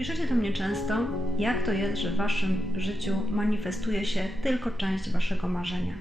Piszecie do mnie często, jak to jest, że w waszym życiu manifestuje się tylko część waszego marzenia.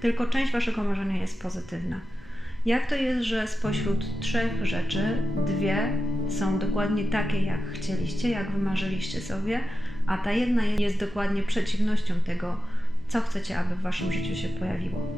Tylko część waszego marzenia jest pozytywna. Jak to jest, że spośród trzech rzeczy dwie są dokładnie takie, jak chcieliście, jak wymarzyliście sobie, a ta jedna jest dokładnie przeciwnością tego, co chcecie, aby w waszym życiu się pojawiło.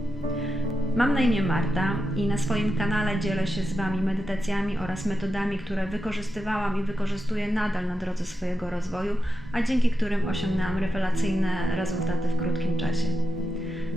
Mam na imię Marta i na swoim kanale dzielę się z Wami medytacjami oraz metodami, które wykorzystywałam i wykorzystuję nadal na drodze swojego rozwoju, a dzięki którym osiągnęłam rewelacyjne rezultaty w krótkim czasie.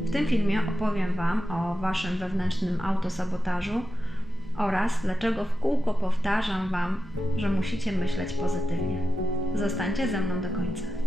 W tym filmie opowiem Wam o Waszym wewnętrznym autosabotażu oraz dlaczego w kółko powtarzam Wam, że musicie myśleć pozytywnie. Zostańcie ze mną do końca.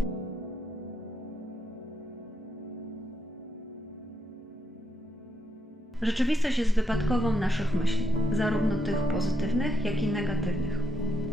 Rzeczywistość jest wypadkową naszych myśli, zarówno tych pozytywnych, jak i negatywnych.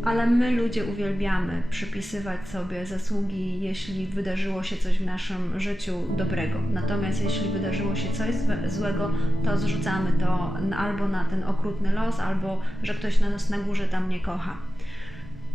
Ale my, ludzie, uwielbiamy przypisywać sobie zasługi, jeśli wydarzyło się coś w naszym życiu dobrego. Natomiast jeśli wydarzyło się coś złego, to zrzucamy to albo na ten okrutny los, albo że ktoś nas na górze tam nie kocha.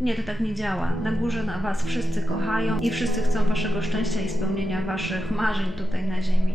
Nie, to tak nie działa. Na górze na Was wszyscy kochają i wszyscy chcą Waszego szczęścia i spełnienia Waszych marzeń tutaj na Ziemi.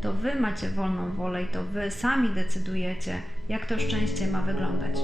To Wy macie wolną wolę i to Wy sami decydujecie, jak to szczęście ma wyglądać.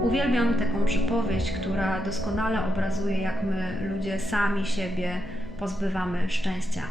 Uwielbiam taką przypowieść, która doskonale obrazuje, jak my ludzie sami siebie pozbywamy szczęścia.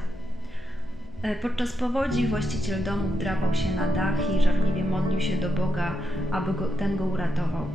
E, podczas powodzi właściciel domu wdrapał się na dach i żarliwie modlił się do Boga, aby go, ten go uratował.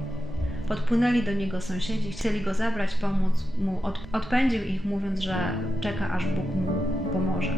Podpłynęli do niego sąsiedzi, chcieli go zabrać, pomóc mu. Odpędził ich, mówiąc, że czeka, aż Bóg mu pomoże.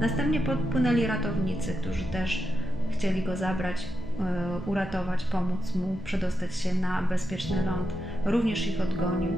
Następnie podpłynęli ratownicy, którzy też chcieli go zabrać, e, uratować, pomóc mu przedostać się na bezpieczny ląd. Również ich odgonił,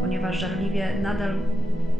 ponieważ żarliwie nadal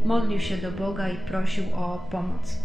modlił się do Boga i prosił o pomoc.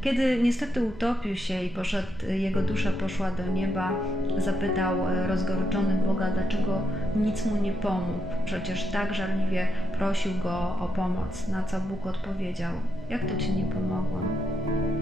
Kiedy niestety utopił się i poszedł, jego dusza poszła do nieba, zapytał e, rozgoryczony Boga, dlaczego nic mu nie pomógł. Przecież tak żarliwie prosił go o pomoc, na co Bóg odpowiedział: Jak to ci nie pomogłam?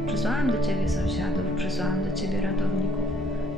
Przysłałem do ciebie sąsiadów, przysłałem do ciebie ratowników.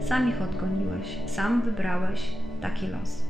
Sam ich odgoniłeś, sam wybrałeś taki los.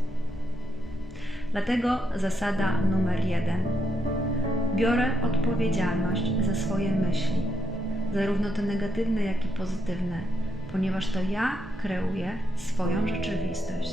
Dlatego zasada numer jeden. Biorę odpowiedzialność za swoje myśli zarówno te negatywne, jak i pozytywne, ponieważ to ja kreuję swoją rzeczywistość.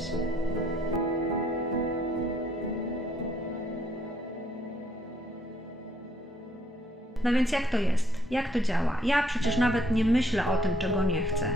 No więc jak to jest? Jak to działa? Ja przecież nawet nie myślę o tym, czego nie chcę,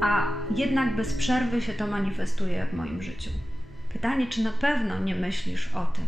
a jednak bez przerwy się to manifestuje w moim życiu. Pytanie, czy na pewno nie myślisz o tym?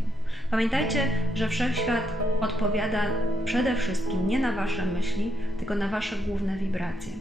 Pamiętajcie, że wszechświat odpowiada przede wszystkim nie na wasze myśli, tylko na wasze główne wibracje.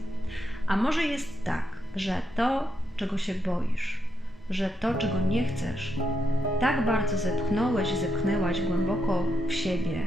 A może jest tak, że to, czego się boisz, że to, czego nie chcesz, tak bardzo zepchnąłeś, zepchnęłaś głęboko w siebie,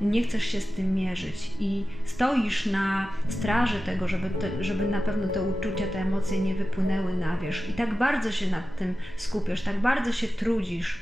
nie chcesz się z tym mierzyć i stoisz na straży tego, żeby, te, żeby na pewno te uczucia, te emocje nie wypłynęły na wierzch i tak bardzo się nad tym skupiasz, tak bardzo się trudzisz,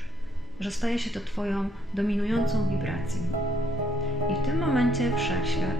że staje się to Twoją dominującą wibracją. I w tym momencie wszechświat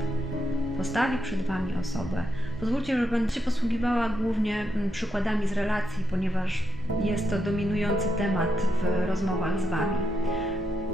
postawi przed Wami osobę. Pozwólcie, że będę się posługiwała głównie mm, przykładami z relacji, ponieważ jest to dominujący temat w rozmowach z Wami.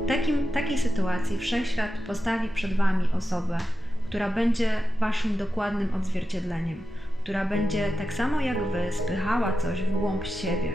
Takim, takiej sytuacji wszechświat postawi przed Wami osobę, która będzie Waszym dokładnym odzwierciedleniem która będzie tak samo jak Wy spychała coś w głąb siebie.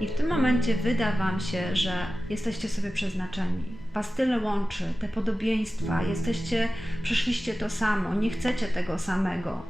I w tym momencie wyda Wam się, że jesteście sobie przeznaczeni. Was tyle łączy, te podobieństwa, jesteście, przeszliście to samo, nie chcecie tego samego.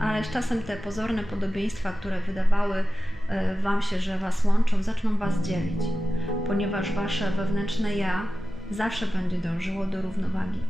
Ale z czasem te pozorne podobieństwa, które wydawały e, Wam się, że Was łączą, zaczną Was dzielić, ponieważ Wasze wewnętrzne ja zawsze będzie dążyło do równowagi.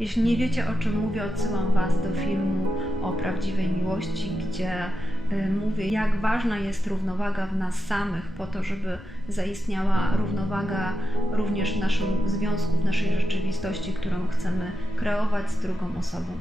Jeśli nie wiecie o czym mówię, odsyłam Was do filmu o prawdziwej miłości, gdzie y, mówię, jak ważna jest równowaga w nas samych, po to, żeby zaistniała równowaga również w naszym związku, w naszej rzeczywistości, którą chcemy kreować z drugą osobą.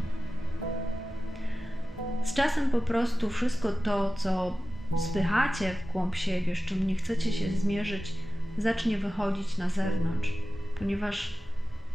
Z czasem po prostu wszystko to, co spychacie w głąb siebie, z czym nie chcecie się zmierzyć, zacznie wychodzić na zewnątrz, ponieważ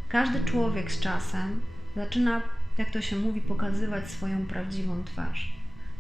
każdy człowiek z czasem zaczyna, jak to się mówi, pokazywać swoją prawdziwą twarz.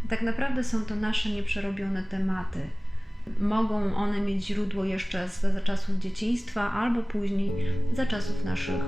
Tak naprawdę są to nasze nieprzerobione tematy, Mogą one mieć źródło jeszcze za czasów dzieciństwa, albo później za czasów naszych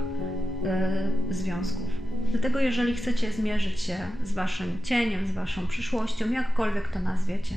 e, związków. Dlatego, jeżeli chcecie zmierzyć się z waszym cieniem, z waszą przyszłością, jakkolwiek to nazwiecie,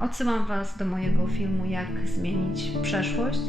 odsyłam was do mojego filmu Jak zmienić przeszłość.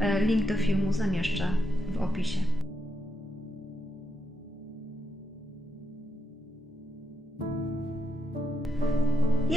E, Link do filmu zamieszczę w opisie.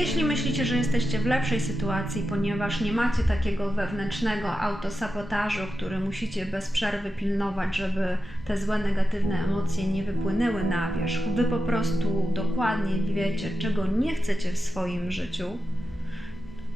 Jeśli myślicie, że jesteście w lepszej sytuacji, ponieważ nie macie takiego wewnętrznego autosabotażu, który musicie bez przerwy pilnować, żeby te złe, negatywne emocje nie wypłynęły na wierzch, wy po prostu dokładnie wiecie, czego nie chcecie w swoim życiu,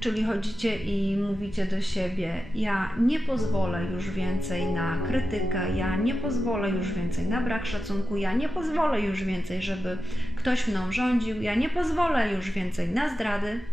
czyli chodzicie i mówicie do siebie: Ja nie pozwolę już więcej na krytykę, ja nie pozwolę już więcej na brak szacunku, ja nie pozwolę już więcej, żeby ktoś mną rządził, ja nie pozwolę już więcej na zdrady.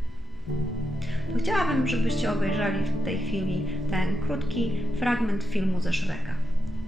To chciałabym, żebyście obejrzeli w tej chwili ten krótki fragment filmu ze Szreka.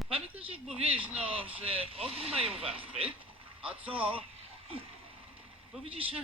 Pamiętasz jak mówiłeś, no, że ogry mają warstwy? A co? Bo widzisz,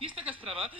jest taka sprawa,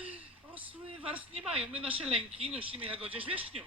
osły warstw nie mają, my nasze lęki nosimy jak odzież wierzchnią.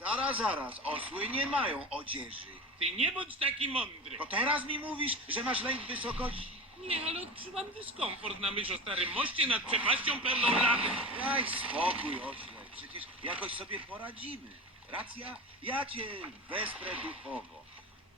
Zaraz, zaraz. Osły nie mają odzieży. Ty nie bądź taki mądry. To teraz mi mówisz, że masz lęk wysokości? Nie, ale odczuwam dyskomfort na myśl o starym moście nad przepaścią pełną lady. Daj spokój, ośle. Przecież jakoś sobie poradzimy. Racja? Ja cię wesprę duchowo.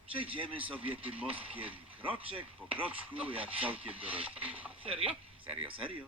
Przejdziemy sobie tym mostkiem kroczek po kroczku, jak całkiem dorośli. Serio? Serio, serio.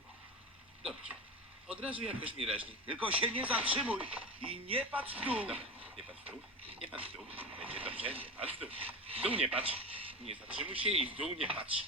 Dobrze. Od razu jakoś mi raźniej. Tylko się nie zatrzymuj i nie patrz w dół. Dobra, nie patrz w dół, nie patrz w dół. Będzie dobrze, nie patrz w dół. W dół nie patrz. Nie zatrzymuj się i w dół nie patrz.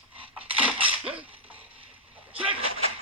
Czek!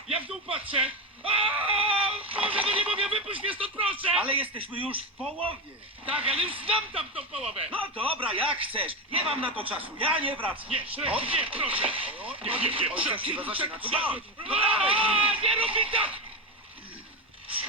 Ja w dół patrzę! Aaaa! Boże, no nie mogę, wypuść mnie stąd, proszę! Ale jesteśmy już w połowie. Tak, ale już znam tamtą połowę! No dobra, jak chcesz. Nie mam na to czasu. Ja nie wracam. Nie, Szrek, O. nie, proszę! O, Nie, nie, nie, Oj, Szrek, chyba zaczyna Szrek, trząść. Aaaa, Nie rób mi tak!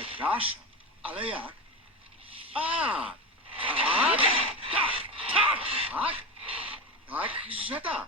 Przepraszam, ale jak? A, tak, Tak, tak! tak, tak, że tak.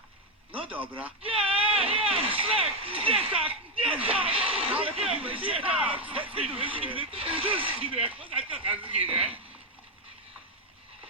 No dobra. Nie, nie, Szrek! Nie tak, nie tak! No, ale Nie, mówiłeś, nie że tak! tak. Zginę, zginę, zginę, jak ona kocha, zginę!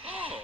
O!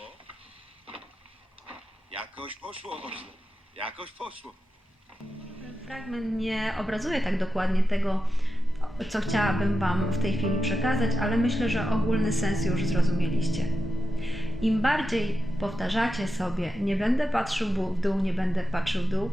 Jakoś poszło, ośle. Jakoś poszło. Fragment nie obrazuje tak dokładnie tego, co chciałabym Wam w tej chwili przekazać, ale myślę, że ogólny sens już zrozumieliście. Im bardziej powtarzacie sobie, nie będę patrzył w dół, nie będę patrzył w dół,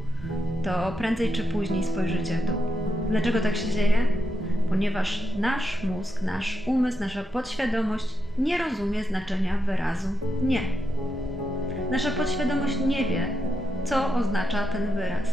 to prędzej czy później spojrzycie w dół. Dlaczego tak się dzieje? Ponieważ nasz mózg, nasz umysł, nasza podświadomość nie rozumie znaczenia wyrazu nie. Nasza podświadomość nie wie, co oznacza ten wyraz.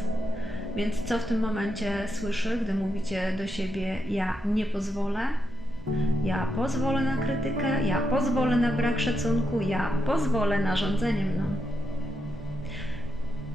Więc co w tym momencie słyszy, gdy mówicie do siebie: Ja nie pozwolę, ja pozwolę na krytykę, ja pozwolę na brak szacunku, ja pozwolę na rządzenie mną.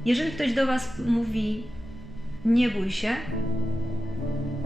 Jeżeli ktoś do Was mówi: Nie bój się,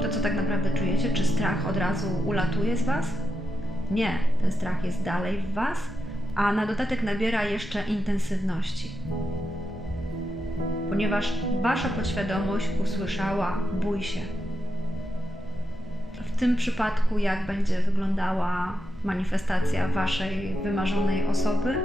to co tak naprawdę czujecie? Czy strach od razu ulatuje z Was? Nie, ten strach jest dalej w Was, a na dodatek nabiera jeszcze intensywności ponieważ wasza podświadomość usłyszała bój się. W tym przypadku, jak będzie wyglądała manifestacja waszej wymarzonej osoby,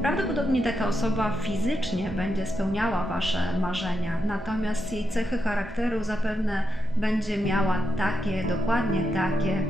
prawdopodobnie taka osoba fizycznie będzie spełniała wasze marzenia, natomiast jej cechy charakteru zapewne będzie miała takie, dokładnie takie,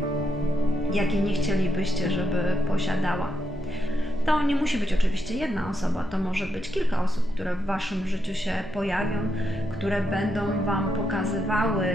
jakie nie chcielibyście, żeby posiadała. To nie musi być oczywiście jedna osoba, to może być kilka osób, które w Waszym życiu się pojawią, które będą Wam pokazywały,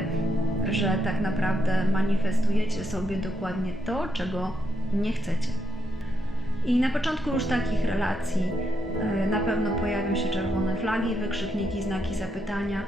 że tak naprawdę manifestujecie sobie dokładnie to, czego nie chcecie. I na początku już takich relacji y, na pewno pojawią się czerwone flagi, wykrzykniki, znaki zapytania,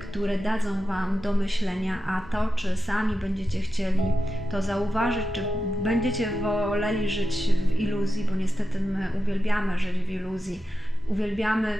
które dadzą Wam do myślenia, a to, czy sami będziecie chcieli to zauważyć, czy będziecie woleli żyć w iluzji, bo niestety my uwielbiamy żyć w iluzji, uwielbiamy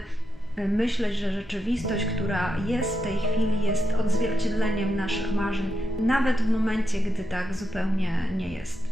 y, myśleć, że rzeczywistość, która jest w tej chwili, jest odzwierciedleniem naszych marzeń, nawet w momencie, gdy tak zupełnie nie jest.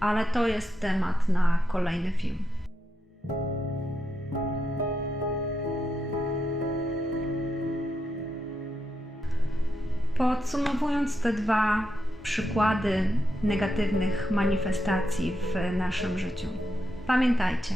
Ale to jest temat na kolejny film. Podsumowując te dwa przykłady negatywnych manifestacji w naszym życiu. Pamiętajcie,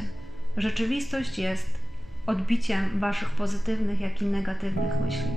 rzeczywistość jest odbiciem Waszych pozytywnych, jak i negatywnych myśli.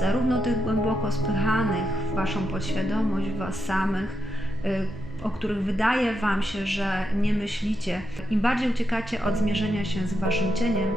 Zarówno tych głęboko spychanych w Waszą podświadomość, w Was samych, y, o których wydaje Wam się, że nie myślicie. Im bardziej uciekacie od zmierzenia się z Waszym cieniem,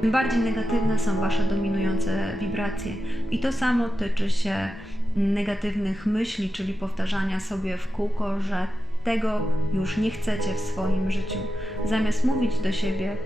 tym bardziej negatywne są Wasze dominujące wibracje. I to samo tyczy się negatywnych myśli, czyli powtarzania sobie w kółko, że tego już nie chcecie w swoim życiu. Zamiast mówić do siebie,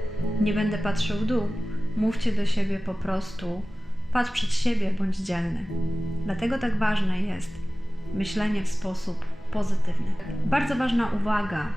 nie będę patrzył w dół, mówcie do siebie po prostu, patrz przed siebie, bądź dzielny. Dlatego tak ważne jest myślenie w sposób pozytywny. Bardzo ważna uwaga.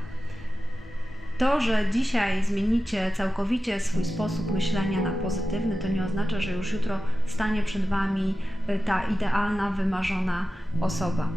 To, że dzisiaj zmienicie całkowicie swój sposób myślenia na pozytywny, to nie oznacza, że już jutro stanie przed Wami y, ta idealna, wymarzona osoba.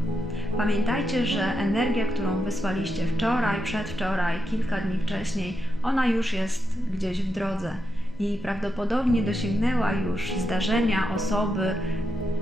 Pamiętajcie, że energia, którą wysłaliście wczoraj, przedwczoraj, kilka dni wcześniej, ona już jest gdzieś w drodze i prawdopodobnie dosięgnęła już zdarzenia, osoby,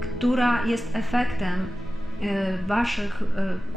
która jest efektem Waszych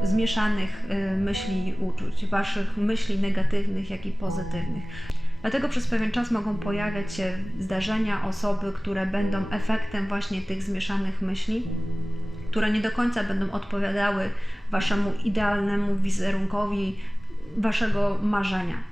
y, zmieszanych y, myśli i uczuć, Waszych myśli negatywnych, jak i pozytywnych. Dlatego przez pewien czas mogą pojawiać się zdarzenia, osoby, które będą efektem właśnie tych zmieszanych myśli, które nie do końca będą odpowiadały Waszemu idealnemu wizerunkowi, Waszego marzenia.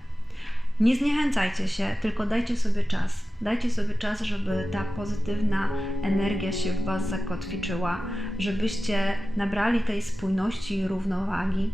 Nie zniechęcajcie się, tylko dajcie sobie czas. Dajcie sobie czas, żeby ta pozytywna energia się w Was zakotwiczyła, żebyście nabrali tej spójności i równowagi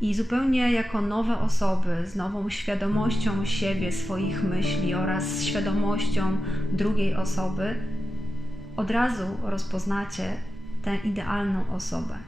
i zupełnie jako nowe osoby, z nową świadomością siebie, swoich myśli oraz świadomością drugiej osoby, od razu rozpoznacie tę idealną osobę,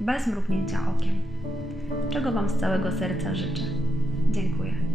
bez mrugnięcia okiem. Czego Wam z całego serca życzę. Dziękuję.